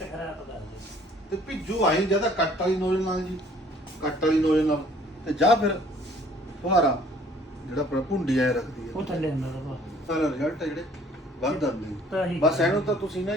ਤੇ ਖਰਾਬ ਕਰ ਦੇ ਤੇ ਭਿੱਜੂ ਆਈ ਜ਼ਿਆਦਾ ਕੱਟ ਵਾਲੀ ਨੋਜ਼ਲ ਨਾਲ ਜੀ ਕੱਟ ਵਾਲੀ ਨੋਜ਼ਲ ਨਾਲ। ਤੇ ਜਾਂ ਫਿਰ ਫੁਹਾਰਾ ਜਿਹੜਾ ਆਪਣਾ ਭੁੰਡੀ ਐ ਰੱਖਦੀ ਹੈ। ਉਹ ਥੱਲੇ ਹੁੰਦਾ ਤਾਂ ਸਾਰਾ ਰਿਜ਼ਲਟ ਹੈ ਜਿਹੜੇ ਵੱਧ ਆਉਂਦੇ ਤਾਂ। ਹੀ ਬਸ ਇਹਨੂੰ ਤਾਂ ਤੁਸੀਂ ਨਾ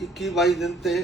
21 22 ਦਿਨ ਤੇ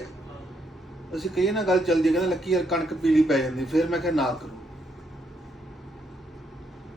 ਅਸੀਂ ਕਹੀ ਨਾ ਗੱਲ ਚੱਲਦੀ ਹੈ ਕਹਿੰਦਾ ਲੱਕੀ ਯਾਰ ਕਣਕ ਪੀਲੀ ਪੈ ਜਾਂਦੀ ਫਿਰ ਮੈਂ ਕਿਹਾ ਨਾ ਕਰੋ।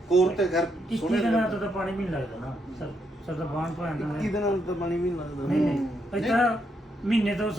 ਕੋਰ ਤੇ ਘਰ ਸੋਹਣੇ ਦਿਨਾਂ ਲੱਗਦੇ। ਤੋਂ ਤਾਂ ਪਾਣੀ ਵੀ ਨਹੀਂ ਲੱਗਦਾ ਨਾ। ਸਰ ਸਰ ਦਾ ਬਾਣ ਪਾਣ ਦਾ ਇੱਕੀ ਦਿਨਾਂ ਨੂੰ ਤਾਂ ਪਾਣੀ ਵੀ ਨਹੀਂ ਲੱਗਦਾ। ਨਹੀਂ ਨਹੀਂ। ਹੂੰ। ਇਹ ਤਾਂ ਮਹੀਨੇ ਤੋਂ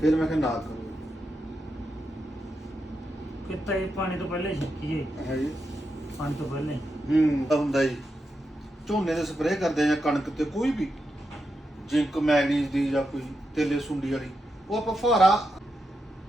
ਫਿਰ ਮੈਂ ਕਿਹਾ ਨਾ ਕਰੋ। ਕਿਤਾ ਇਹ ਪਾਣੀ ਤੋਂ ਪਹਿਲੇ ਛਿੱਕੀਏ ਹੈ ਜੀ। ਪਾਣੀ ਤੋਂ ਪਹਿਲੇ ਹੂੰ। ਤਾਂ ਹੁੰਦਾ ਜੀ। ਝੋਨੇ ਦੇ ਸਪਰੇਅ ਕਰਦੇ ਆ ਜਾਂ ਕਣਕ ਤੇ ਕੋਈ ਵੀ ਜਿੰਕ ਮੈਗਨੀਜ਼ ਦੀ ਜਾਂ ਕੋਈ ਤੇਲੇ ਸੁੰਡੀ ਵਾਲੀ ਉਹ ਆਪਾਂ ਫੁਹਾਰਾ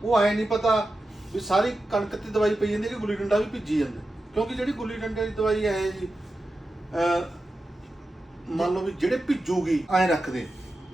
ਉਹ ਐ ਨਹੀਂ ਪਤਾ ਵੀ ਸਾਰੀ ਕਣਕ ਤੇ ਦਵਾਈ ਪਈ ਜਾਂਦੀ ਕਿ ਗੁੱਲੀ ਡੰਡਾ ਵੀ ਭਿੱਜੀ ਜਾਂਦਾ। ਕਿਉਂਕਿ ਜਿਹੜੀ ਗੁੱਲੀ ਡੰਡੇ ਦੀ ਦਵਾਈ ਐ ਜੀ ਅਹ, ਮੰਨ ਲਓ ਵੀ ਜਿਹੜੇ ਭਿੱਜੂਗੀ ਐ ਰੱਖਦੇ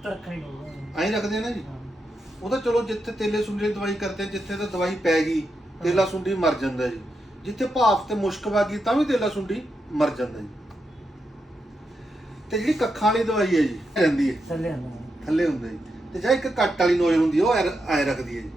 ਤਰਖ ਨਹੀਂ ਹੋਊਗਾ ਐਂ ਰੱਖਦੇ ਨਾ ਜੀ। ਉਹ ਤਾਂ ਚਲੋ ਜਿੱਥੇ ਤੇਲੇ ਸੁੰਡੀ ਦੀ ਦਵਾਈ ਕਰਦੇ ਆ, ਜਿੱਥੇ ਤਾਂ ਦਵਾਈ ਪੈ ਗਈ ਤੇਲਾ ਸੁੰਡੀ ਮਰ ਜਾਂਦਾ ਜੀ। ਜਿੱਥੇ ਭਾਫ ਤੇ ਮੁਸ਼ਕ ਵਾਗੀ ਤਾਂ ਵੀ ਤੇਲਾ ਸੁੰਡੀ ਮਰ ਜਾਂਦਾ ਜੀ। ਤੇ ਜਿਹੜੀ ਕੱਖਾਂ ਵਾਲੀ ਦਵਾਈ ਹੈ ਜੀ ਰਹਿੰਦੀ ਹੈ। ਥੱਲੇ ਹੁੰਦਾ ਥੱਲੇ ਹੁੰਦਾ ਜੀ। ਤੇ ਜਾਂ ਇੱਕ ਕੱਟ ਵਾਲੀ ਨੋਜ਼ ਹੁੰਦੀ ਹੈ ਉਹ ਐ ਐ ਰੱਖਦੀ ਹੈ ਜੀ।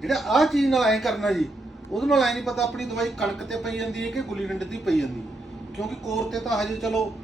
ਜਿਹੜਾ ਆਹ ਚੀਜ਼ ਨਾਲ ਐ ਕਰਨਾ ਜੀ ਉਹਦੇ ਨਾਲ ਐ ਨਹੀਂ ਪਤਾ ਆਪਣੀ ਦਵਾਈ ਕਣਕ ਤੇ ਪਈ ਜਾਂਦੀ ਹੈ ਕਿ ਗੁੱਲੀ ਡੰਡੇ ਤੇ ਪਈ ਜਾਂਦੀ ਹੈ। ਕਿਉਂਕਿ ਕੋਰ ਤੇ ਤਾਂ ਹਜੇ ਚਲੋ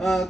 ਅਹ,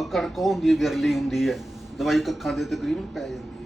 ਅਹ ਕਣਕ ਉਹ ਹੁੰਦੀ ਹੈ ਵਿਰਲੀ ਹੁੰਦੀ ਹੈ। ਦਵਾਈ ਕੱਖਾਂ ਤੇ ਤਕਰੀਬਨ ਪੈ ਜਾਂਦੀ ਹੈ।